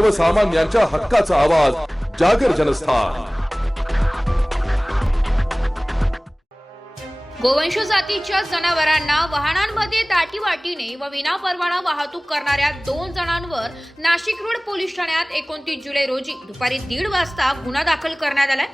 सर्वसामान्यांच्या हक्काचा आवाज जागर जनस्थान. गोवंश जातीच्या जनावरांना वाहनांमध्ये दाटीवाटीने व विनापरवाना वाहतूक करणाऱ्या दोन जणांवर नाशिक रोड पोलीस ठाण्यात एकोणतीस जुलै रोजी दुपारी दीड वाजता गुन्हा दाखल करण्यात आलाय.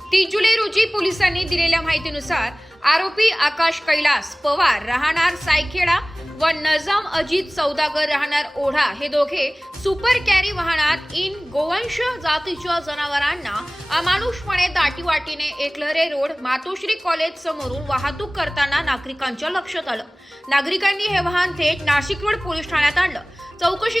तीस जुलै रोजी पोलिसांनी दिलेल्या माहितीनुसार आरोपी आकाश कैलास पवार राहणार सायखेडा व नजाम अजित सौदागर राहणार ओढा. हे दोघे सुपर कॅरी वाहनात इन गोवंश जातीच्या जनावरांना अमानुषपणे दाटीवाटीने एकलहरे रोड मातोश्री कॉलेज समोरून वाहतूक करताना नागरिकांच्या लक्षात आलं. नागरिकांनी हे वाहन थेट नाशिक रोड पोलीस ठाण्यात आणलं. चौकशी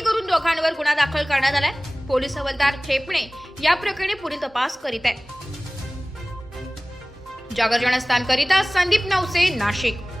करून दोघांवर गुन्हा दाखल करण्यात आलाय. पोलीस हवालदार ठेपणे या प्रकरणी पुढील तपास करीत आहे जागर जनस्थान करिता संदीप नवसे नाशिक।